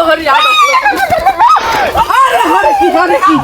ভালো হরি আরে হরে কি হরে কি?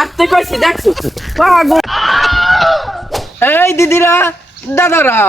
আত্তে কইছি দেখছ পাগল এই দিদিরা দাদারা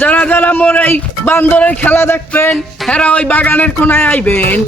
যারা যারা মোর এই বান্দরের খেলা দেখবেন হেরা ওই বাগানের কোনায় আইবেন।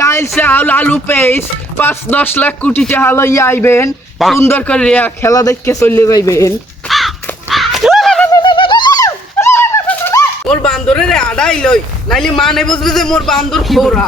ডাইল চাউল আলু পেস্ট পাঁচ দশ লাখ কোটি টাকা লইয়া আইবেন সুন্দর করে রিয়া খেলা দেখতে চলে যাইবেন। মোর বান্দরের আডাই লই নাইলে মানে বুঝবে যে মোর বান্দর খোরা।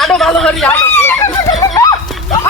আডো ভালো করি আডো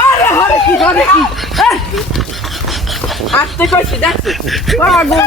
আরে হরে কি হরে কি? হ্যাঁ? আসতে কইছি দেখছ পাগল।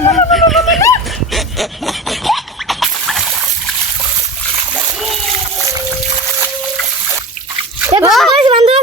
না। বাইগান বান্দর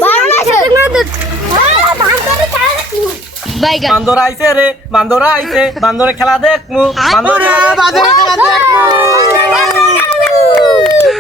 আইছে রে বান্দর আইছে বান্দরে খেলা দেখ মু বান্দর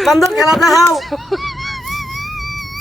বান্দর খেলা দেখাও।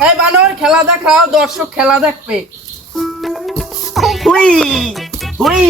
এই বানর খেলা দেখাও দর্শক খেলা দেখবে। হুই হুই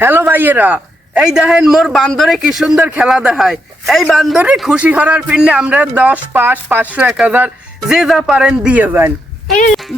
হ্যালো ভাইয়েরা। এই দেখেন মোর বান্দরে কি সুন্দর খেলা দেখায় এই বান্দরে খুশি হওয়ার পিন্নে আমরা দশ পাঁচ পাঁচশো এক হাজার যে যা পারেন দিয়ে যান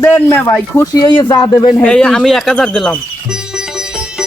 দেন মে ভাই খুশি হয়ে যা দেবেন এই আমি এক হাজার দিলাম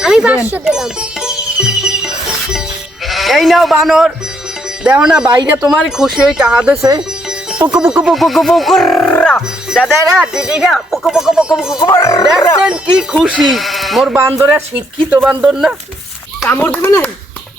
আমি পাঁচশো দিলাম এই নাও বানর দেখো না বাইরে তোমার খুশি হয়ে টাহা দেছে পুকু পুকু পুকু পুকু পুকুরা দাদারা দিদিরা পুকু পুকু পুকু পুকু দেখছেন কি খুশি মোর বান্দরে শিক্ষিত বান্দর না কামড় দেবে না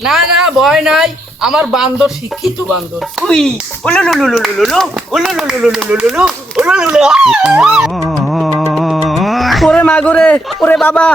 না না ভয় নাই। আমার বান্দর শিক্ষিত বান্দর। ওরে বাবা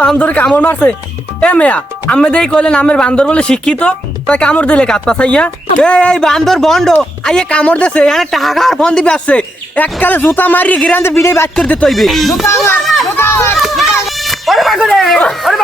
বান্দর কামড় মারছে। এ মেয়া আমি দেই কইলেন আমের বান্দর বলে শিক্ষিত তাই কামড় দিলে কাত পাছাইয়া। এ এই বান্দর বন্ড এ কামড় দেছে এখানে টাকা আর ফোন দিবে আসছে। এককালে জুতা মারি গ্রান্দে বিড়ে বাদ করে দিতে হইবে। ওরে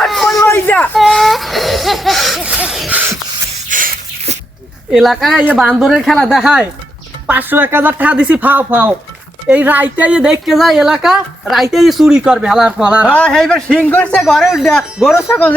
আট পড়ল এলাকায় এই বান্দরের খেলা দেখায় পাঁচশো এক হাজার টাকা দিছি ফাও ফাও। এই রাইতে যে দেখতে যায় এলাকা রাইতে যে চুরি করবে হালার ফলার। হ্যাঁ এইবার সিং করছে ঘরে গরু ছাগল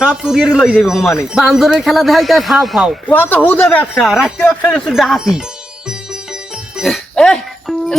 সব চুরিয়ে লই যাবে হুমানে বান্দরের খেলা দেখায় তাই ফাও ফাও। ও তো হুদে ব্যবসা রাত্রে ব্যবসা হচ্ছে ডাহাতি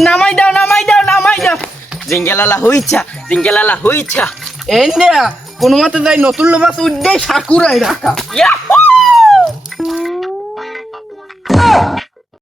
নামাই দাও নামাই দাও নামাই দাও। জিঙ্গেলালা হইছা জিঙ্গেলালা হইছা এই দেয়া কোনো মতে যাই নতুন লোবাস উঠে সাকুরাই রাখা